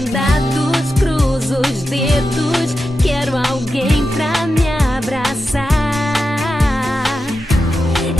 vendados, cruzo os dedos. Quero alguém pra me abraçar.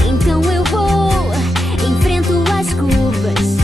Então eu vou, enfrento as curvas,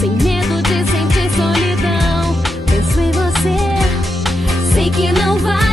sem medo de sentir solidão. Penso em você, sei que não vai.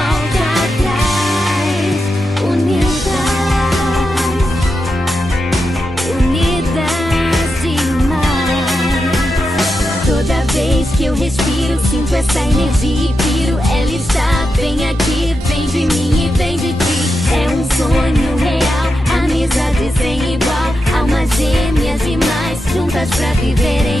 respiro, sinto essa energia e piro. Ela está bem aqui, vem de mim e vem de ti. É um sonho real, amizade sem igual. Almas gêmeas e mais juntas pra viverem.